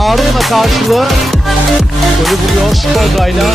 Arun'la karşılığı. Golü buluyor Şkodra'yla.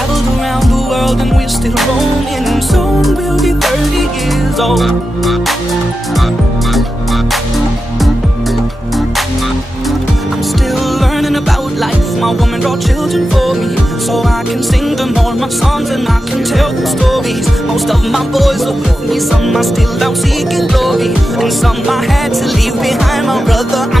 Woman brought children for me. So I can sing them all my songs and I can tell them stories. Most of my boys are with me, some are still out seeking glory. And some I had to leave behind. My brother, I'm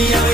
Y a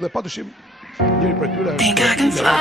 Le partnership. Think I can fly.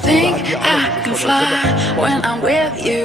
Think I can fly when I'm with you.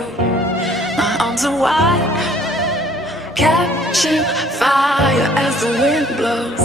My arms are wide, catching fire as the wind blows.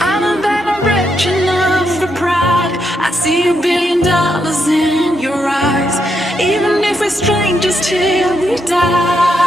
I know that I'm rich enough for pride. I see a billion dollars in your eyes. Even if we're strangers till we die.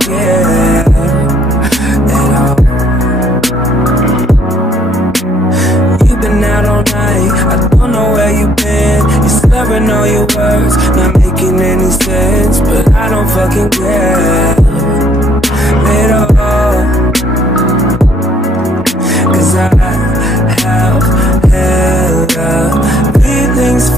yeah.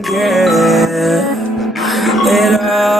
thinking it all.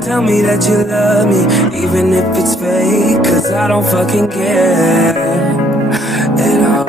Tell me that you love me, even if it's fake. Cause I don't fucking care at all.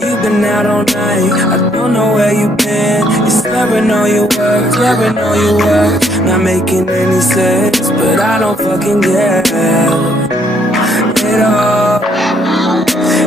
You've been out all night, I don't know where you've been. You're slurring on your words, slurring on your words. Not making any sense, but I don't fucking care at all.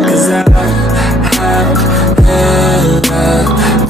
Cause I have had feelings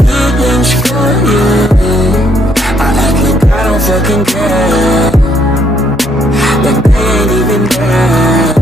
for you. I act like I don't fucking care. Like they ain't even there.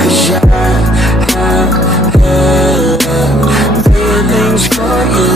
Cause I have had feelings for you.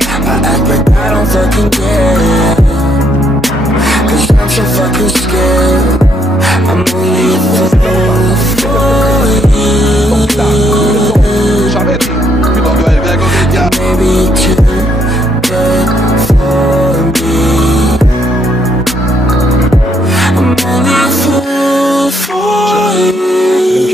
I act like I don't fucking care.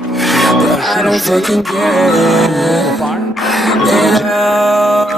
But I don't fucking care Par. at all.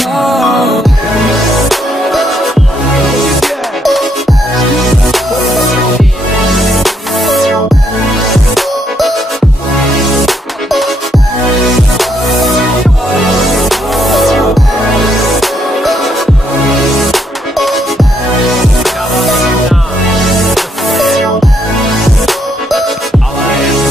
I don't